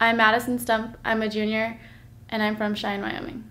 I'm Madison Stump. I'm a junior, and I'm from Cheyenne, Wyoming.